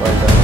말다.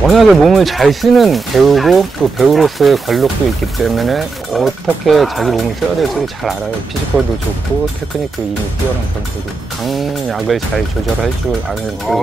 워낙에 몸을 잘 쓰는 배우고 또 배우로서의 관록도 있기 때문에 어떻게 자기 몸을 써야 될지 잘 알아요. 피지컬도 좋고 테크닉도 이미 뛰어난 선수고 강약을 잘 조절할 줄 아는 배우.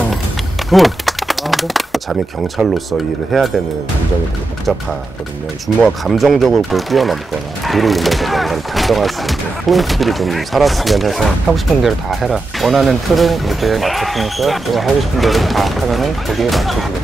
잠이 경찰로서 일을 해야 되는 감정이 되게 복잡하거든요. 준모가 감정적으로 그걸 뛰어넘거나 그로 인해서 뭔가를 결정할 수 있는 포인트들이 좀 살았으면 해서 하고 싶은 대로 다 해라. 원하는 틀은 이렇게 맞췄으니까 너 하고 싶은 대로 다 하면은 거기에 맞춰주겠다.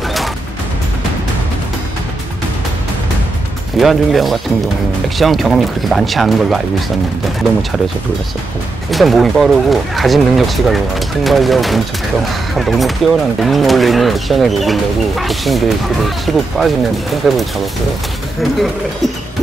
유한준 배우 같은 경우는 액션 경험이 그렇게 많지 않은 걸로 알고 있었는데 너무 잘해서 놀랐었고 일단 몸이 빠르고 가진 능력치가 좋아요. 순발력, 민첩성 다 너무 뛰어난 몸놀림을 액션에 녹이려고 복싱 베이스로 치고 빠지는 컨셉을 잡았어요.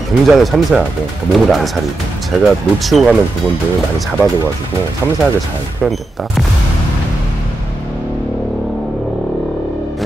굉장히 섬세하고 몸을 안 사리고 제가 놓치고 가는 부분들을 많이 잡아줘가지고 섬세하게 잘 표현됐다.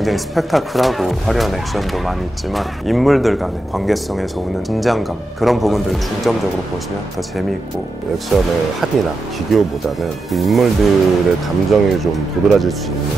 굉장히 스펙타클하고 화려한 액션도 많이 있지만 인물들 간의 관계성에서 오는 긴장감 그런 부분들을 중점적으로 보시면 더 재미있고 액션의 합이나 기교보다는 그 인물들의 감정이 좀 도드라질 수 있는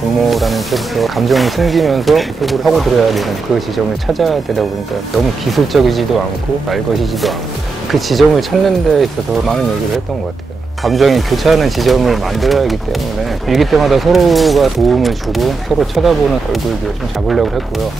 종모라는 캐릭터 감정이 생기면서 회고를 하고 들어야 되는 그 지점을 찾아야 되다 보니까 너무 기술적이지도 않고 말 것이지도 않고 그 지점을 찾는 데 있어서 많은 얘기를 했던 것 같아요. 감정이 교차하는 지점을 만들어야 하기 때문에 위기 때마다 서로가 도움을 주고 서로 쳐다보는 얼굴들 좀 잡으려고 했고요.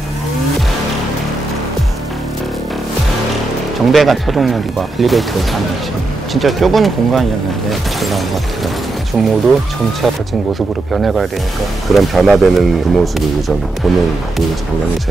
정배가 서동열이와 엘리베이터에서 액션 진짜 좁은 공간이었는데 잘 나온 것 같아요. 준모도 점차 거친 모습으로 변해가야 되니까. 그런 변화되는 그 모습을 좀 보는 그 장면이 제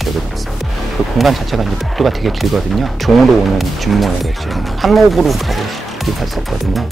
기억에 남습니다. 그 공간 자체가 이제 복도가 되게 길거든요. 종으로 오는 준모의 액션 한 호흡으로 가고 싶었었거든요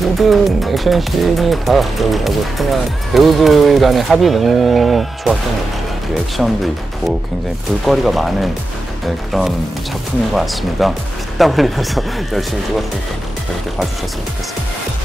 모든 액션 씬이 다 합격이라고 그냥 배우들 간의 합이 너무 좋았던 것 같아요. 그 액션도 있고 굉장히 볼거리가 많은 네, 그런 작품인 것 같습니다. 땀 흘리면서 열심히 찍었으니까 재밌게 봐주셨으면 좋겠습니다.